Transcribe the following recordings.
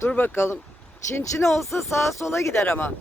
Dur bakalım. Çin çin olsa sağa sola gider ama.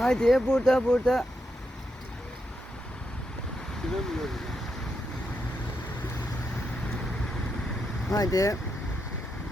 Hadi burada burada. Hadi.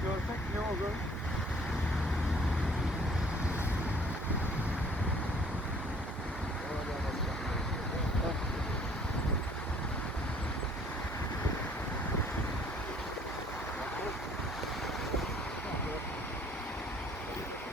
Görsek ne olur?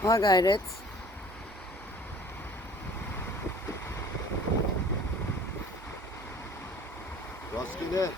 Ha gayret. Rastgele.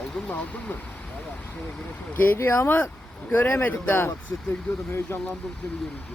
Aldın mı aldın mı? Geliyor ama göremedik daha. Bisiklete gidiyordum heyecanlandım seni görünce.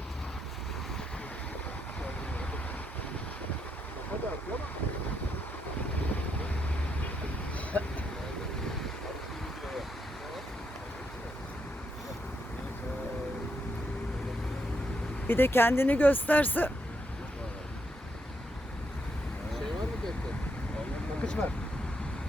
Hadi atıyor. Bir de kendini gösterse. Şey var mı bekle? Bakış var.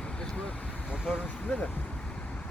Bakış var. Motorun üstünde de.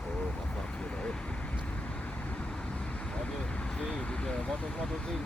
Oo kafa atıyor da. Abi şey bir de motor motor değil mi?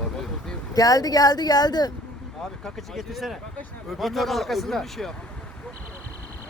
Olabilir. Geldi geldi geldi. Abi kakıcı getirsene. Motorun arkasında. şey yap.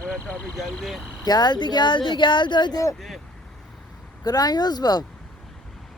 Evet abi geldi. Geldi geldi geldi hadi. Geldi. Granyoz mu?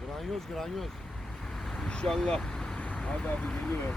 Granyoz granyoz. İnşallah. Hadi abi geliyor.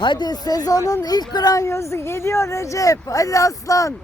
Hadi sezonun ilk granyozu geliyor Recep. Hadi aslan.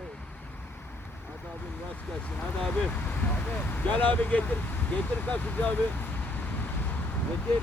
Hadi abi rast gelsin. Hadi abi. Gel abi getir. Getir kasıcı abi. Getir.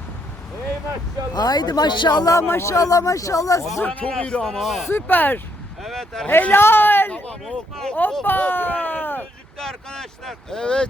Ey maşallah. Haydi maşallah maşallah maşallah. Sü- çok iri ama süper. Evet Helal. Tamam hop hop. Hoppa. Gözüktü arkadaşlar. Evet.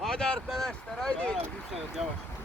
Hadi arkadaşlar haydi.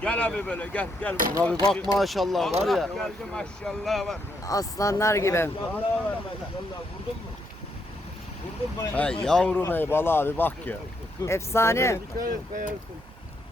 Gel abi böyle gel gel. Buna bir bak maşallah var Allah ya. geldi maşallah var. Aslanlar gibi. Maşallah var maşallah. Vurdun mu? Vurdun mu? Hey yavrum ey bala abi bak ya. Efsane. Et.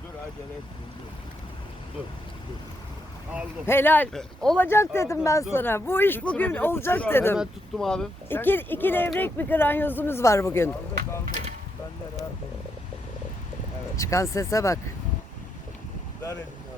Dur acele. Dur. Dur. Aldım. Helal. Olacak dedim ben sana. Bu iş bugün olacak Hemen dedim. tuttum abi. İki, iki levrek bir granyozumuz var bugün. Aldım aldım. Ben de rahat. Çıkan sese bak.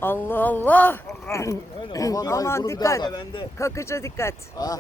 Allah Allah. Aman, dikkat. Kakıca dikkat. Ah.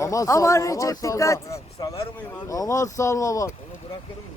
Aman salma. Aman aman Recep salma. dikkat. Salar mıyım abi? Aman salma bak. Onu bırakır mıyım?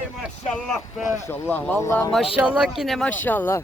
Ey maşallah be. Maşallah. Vallahi maşallah yine maşallah.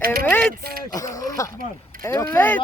Evet. Evet.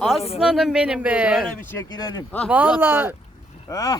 Aslanım benim be. Şöyle bir çekilelim. Vallahi Ah